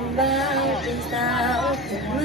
เป็นบ้าวเป็นสาวผู้ไหม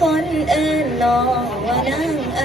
คนเอิ้นน้องว่านางไอ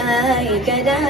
อายก็ได้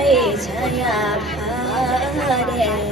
ชายาพาแดง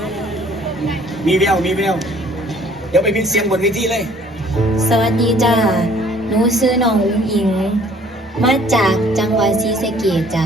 มีแววมีแววเดี๋ยวไปพิดเสียงบนเวทีเลย สวัสดีจ้าหนูซื้อน้องอุ้งอิง มาจากจังหวัดศรีสะเกษจ้า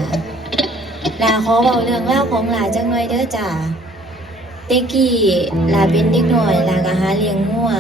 ลาขอบอกเรื่องเล่าวของหลาจังหน่อยเด้อจ้าเต็กกี้ลาเป็นเด็กหน่อยลากะหาเลี้ยงงัว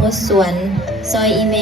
หดสวน ซอยอีเม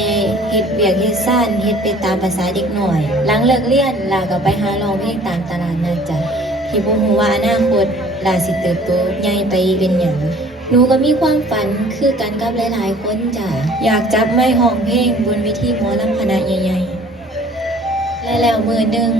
เฮ็ดเบียกเฮ็ดซ่านเฮ็ดไปตามภาษาเด็กหน่อย หลังเลิกเรียนลาก็ไปหาร้องเพลงตามตลาดนัดจ้ะที่บ่ฮู้ว่าอนาคตลาสิเติบโตใหญ่ไปเป็นหยังหนูก็มีความฝันคือกันกับหลายๆคนจ้ะอยากจับไม้ห้องเพลงบนเวทีหมอลำคณะใหญ่ๆ และแล้วมือหนึ่ง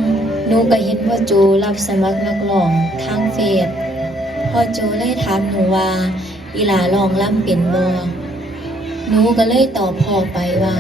หนูก็เห็นพ่อโจรับสมัครนักร้องทางเฟซพ่อโจเลยถามหนูว่าอีหลาลองล่ำเป็นบ่ หนูก็เลยตอบพ่อไปว่า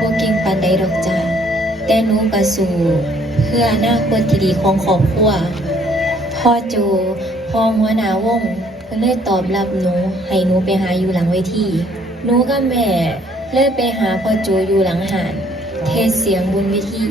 บ่เก่งปานใดดอกจ้าแต่หนูก็สู้เพื่ออนาคตที่ดีของครอบครัวพ่อโจพ่อหัวหน้าวงเพิ่นเลยตอบรับหนูให้หนูไปหาอยู่หลังเวทีหนูกับแม่เลยไปหาพ่อโจอยู่หลังหานเทศเสียงบนเวที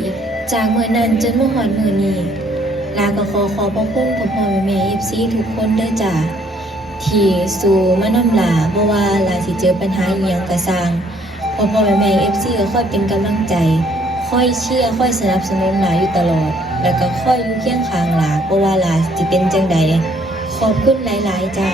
จากเมื่อนั้นจนเมาหอดมือนี้ลาก็ขอขอบพระคุณพ่อพ่อแม่แม่เอฟซีทุกคนเด้อจ้า ที่สู่มานำลาเพราะว่าลาสิเจอปัญหาอีหยังกระสร้างพ่อพ่อแม่แม่เอฟซีก็ค่อยเป็นกำลังใจค่อยเชียร์ค่อยสนับสนุนหลาอยู่ตลอด แล้วก็ค่อยอยู่เคียงข้างหลาเพราะว่าหลาสิเป็นจังใดขอบคุณหลาย ๆ จ้า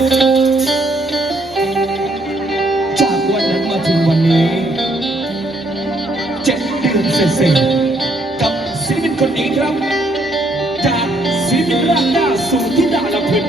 จา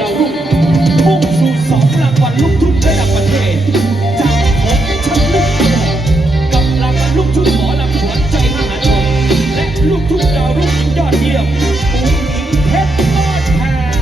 ดาวรุ่งมุ่งสู่สองรางวัลลูกทุ่งระดับประเทศ จากผมชันลึกตลอดกับรางวัลลูกทุ่งหมอลำขวัญใจมหาชนและลูกทุ่งดาวรุ่งหญิงยอดเยี่ยมอุ้งอิงเพชรบ้านแพง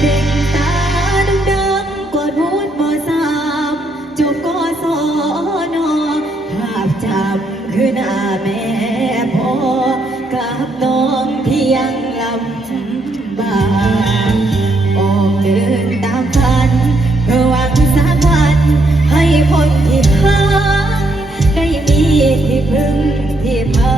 เด็กตาดำๆกอดวูดบ่สามจบกศนภาพจำคือหน้าแม่พ่อกับน้องที่ยัง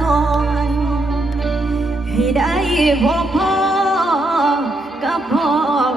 ส่งให้ได้พบพ่อกับพ่อ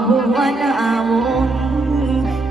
หัวหน้าวง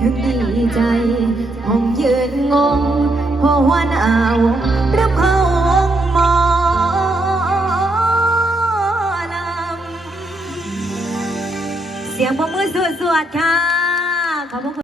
ถึงดีใจผมยืนงงพราะหัวหน้าวงรับเขาวงมอลำเสียงปรบมือสวดๆค่ะ